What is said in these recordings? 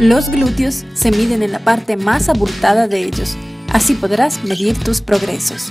Los glúteos se miden en la parte más abultada de ellos, así podrás medir tus progresos.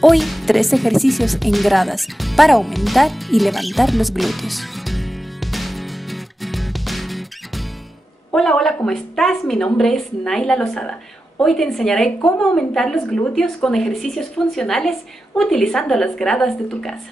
Hoy, tres ejercicios en gradas para aumentar y levantar los glúteos. Hola, hola, ¿cómo estás? Mi nombre es Naila Lozada. Hoy te enseñaré cómo aumentar los glúteos con ejercicios funcionales utilizando las gradas de tu casa.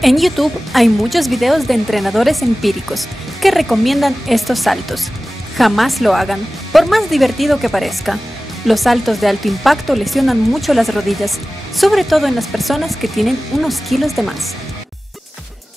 En YouTube hay muchos videos de entrenadores empíricos que recomiendan estos saltos Jamás lo hagan, por más divertido que parezca. Los saltos de alto impacto lesionan mucho las rodillas, sobre todo en las personas que tienen unos kilos de más.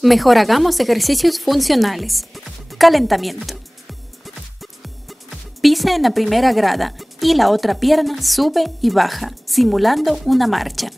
Mejor hagamos ejercicios funcionales. Calentamiento. Pisa en la primera grada y la otra pierna sube y baja, simulando una marcha.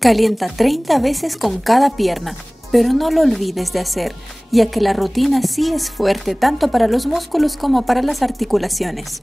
Calienta 30 veces con cada pierna, pero no lo olvides de hacer, ya que la rutina sí es fuerte tanto para los músculos como para las articulaciones.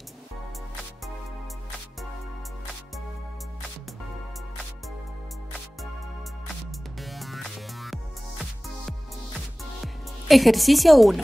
Ejercicio 1.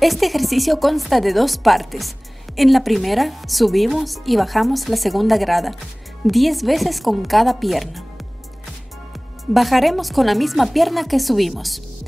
Este ejercicio consta de dos partes. En la primera, subimos y bajamos la segunda grada, 10 veces con cada pierna. Bajaremos con la misma pierna que subimos.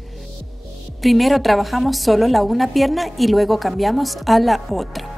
Primero trabajamos solo la una pierna y luego cambiamos a la otra.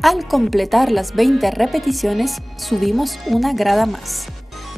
Al completar las 20 repeticiones, subimos una grada más.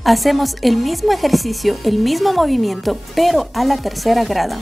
Hacemos el mismo ejercicio, el mismo movimiento, pero a la tercera grada.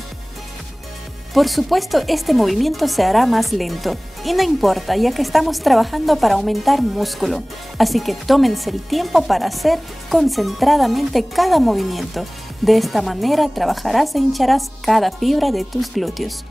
Por supuesto, este movimiento se hará más lento y no importa ya que estamos trabajando para aumentar músculo, así que tómense el tiempo para hacer concentradamente cada movimiento. De esta manera trabajarás e hincharás cada fibra de tus glúteos.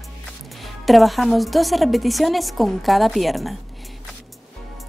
Trabajamos 12 repeticiones con cada pierna.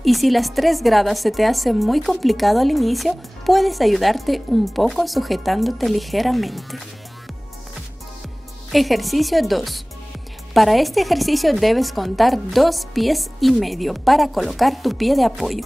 Y si las 3 gradas se te hace muy complicado al inicio, puedes ayudarte un poco sujetándote ligeramente. Ejercicio 2. Para este ejercicio debes contar dos pies y medio para colocar tu pie de apoyo.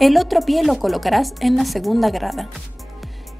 El otro pie lo colocarás en la segunda grada.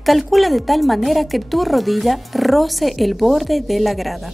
Calcula de tal manera que tu rodilla roce el borde de la grada.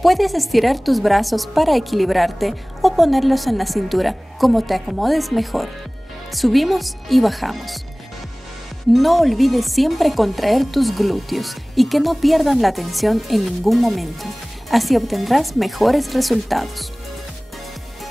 Puedes estirar tus brazos para equilibrarte o ponerlos en la cintura, como te acomodes mejor. Subimos y bajamos. No olvides siempre contraer tus glúteos y que no pierdan la tensión en ningún momento. Así obtendrás mejores resultados.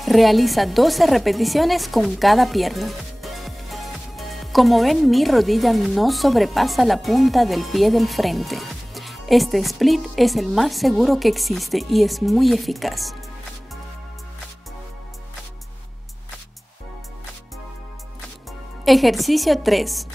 Realiza 12 repeticiones con cada pierna. Como ven, mi rodilla no sobrepasa la punta del pie del frente. Este split es el más seguro que existe y es muy eficaz. Ejercicio 3.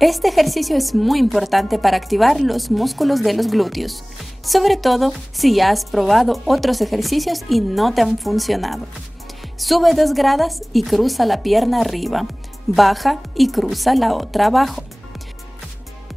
Este ejercicio es muy importante para activar los músculos de los glúteos, sobre todo si ya has probado otros ejercicios y no te han funcionado. Sube dos gradas y cruza la pierna arriba, baja y cruza la otra abajo.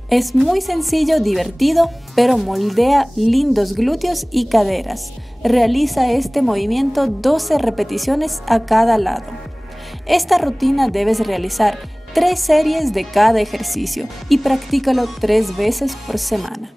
Es muy sencillo, divertido, pero moldea lindos glúteos y caderas. Realiza este movimiento 12 repeticiones a cada lado. Esta rutina debes realizar tres series de cada ejercicio y practícalo tres veces por semana.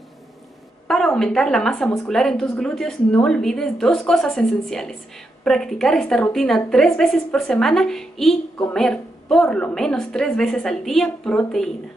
Aumentar la masa muscular en tus glúteos no olvides dos cosas esenciales. Practicar esta rutina tres veces por semana y comer por lo menos tres veces al día proteína.